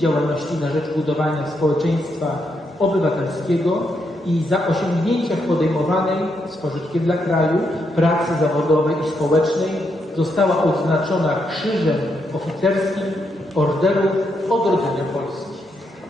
działalności na rzecz budowania społeczeństwa obywatelskiego i za osiągnięcia podejmowanej z pożytkiem dla kraju pracy zawodowej i społecznej została odznaczona Krzyżem Oficerskim Orderu Odrodzenia Polski.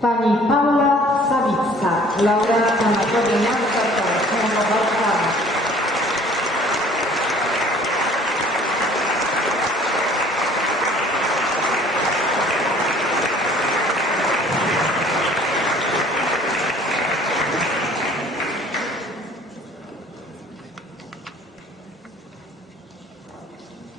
Pani Paula Sawicka, laureatka Nagrody Miasta Stołecznego Warszawy.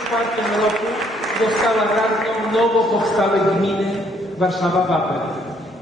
W 1994 roku została radną nowo powstałej gminy Warszawa-Wapel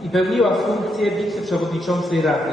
i pełniła funkcję wiceprzewodniczącej rady.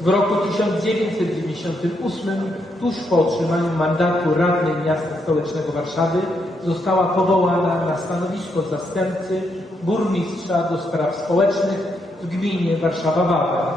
W roku 1998, tuż po otrzymaniu mandatu radnej miasta stołecznego Warszawy, została powołana na stanowisko zastępcy burmistrza do spraw społecznych w gminie Warszawa-Wapel.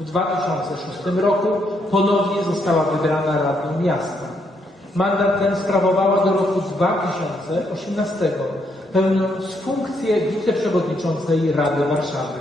W 2006 roku ponownie została wybrana radną miasta. Mandat ten sprawowała do roku 2018, pełniąc funkcję wiceprzewodniczącej Rady Warszawy.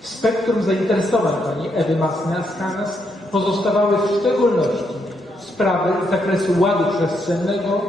W spektrum zainteresowań pani Ewy Masny-Askanas pozostawały w szczególności sprawy z zakresu ładu przestrzennego,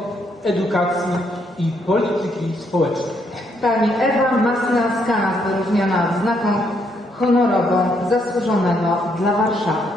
edukacji i polityki społecznej. Pani Ewa Masna-Skanas wyróżniona znaką honorową zasłużonego dla Warszawy.